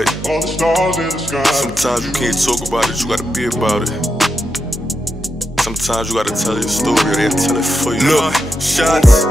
stars in the sky. Sometimes you can't talk about it, you gotta be about it. Sometimes you gotta tell your story, or they tell it for you. Look, shots.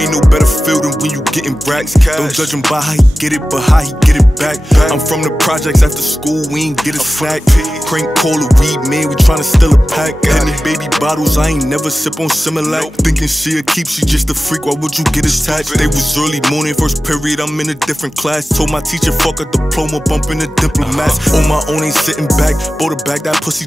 Ain't no better feel than when you getting racks. Don't judge him by how he get it, but how he get it back. I'm from the projects after school, we ain't get a snack. Crank cola, weed, man, we tryna steal a pack. Henny baby bottles, I ain't never sip on Similac. Thinking she a keep, she just a freak, why would you get attached? They was early morning, first period, I'm in a different class. Told my teacher, fuck a diploma, bumping the diplomats. On my own, ain't sitting back. Bought a bag, that pussy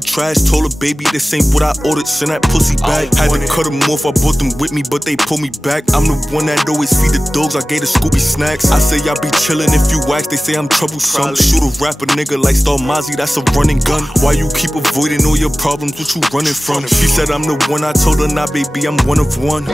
trash. Told her, baby, this ain't what I ordered send that pussy back. Had to cut them off, I brought them with me, but they pull me back. I'm the one that always feed the dogs, I gave the Scooby snacks. I say y'all be chillin' if you wax, they say I'm troublesome. Shoot a rapper nigga like Star Mozzie, that's a running gun. Why you keep avoiding all your problems, what you running from? She said I'm the one, I told her, nah, baby, I'm one of one.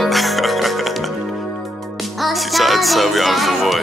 she tried to tell me I was the boy.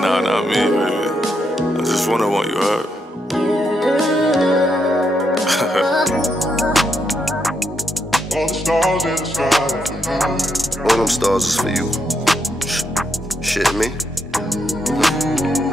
Nah, not me, baby. I just wanna want you heard. All the stars in the sky. All them stars is for you. Shit, me.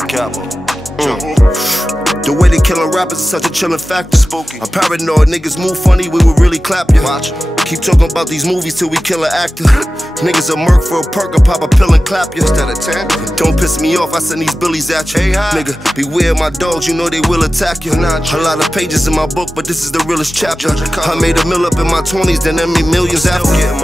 Capo. Mm. The way they killin' rappers is such a chillin' factor. Spooky. I'm paranoid, niggas move funny, we would really clap ya. Watch. Keep talking about these movies till we kill an actor. Niggas a murk for a perk, I pop a pill and clap ya. Instead of 10. Don't piss me off, I send these billies at you. Hey, Nigga, beware my dogs, you know they will attack you. A lot of pages in my book, but this is the realest chapter. I made a mill up in my 20s, then I made millions after. Getting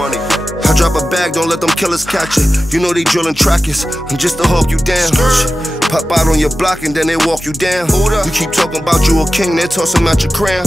money. Drop a bag, don't let them killers catch it. You know they drillin' trackers, I'm just to hawk you down. Pop out on your block and then they walk you down. You keep talking about you a king, they toss him out your crown.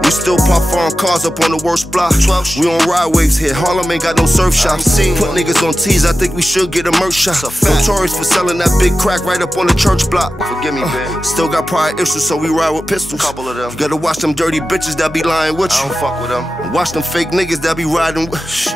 We still pop foreign cars up on the worst block. We on ride waves here, Harlem ain't got no surf shops. Put niggas on tees, I think we should get a merch shop. Notorious for selling that big crack right up on the church block. Forgive me, uh, man. Still got prior issues, so we ride with pistols. Couple of them. You gotta watch them dirty bitches that be lying with you. I don't fuck with them. Watch them fake niggas that be riding with.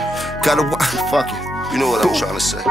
Gotta. Fuck it. You know what I'm trying to say.